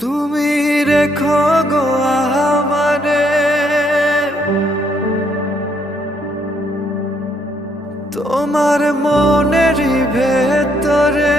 তুমি রেখো গো আমারে। তোমার মনের ভেতরে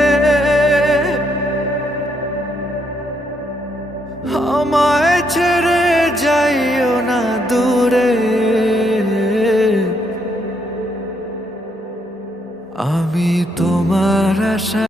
আমায় ছেড়ে যাইও না দূরে। আমি তোমার আশা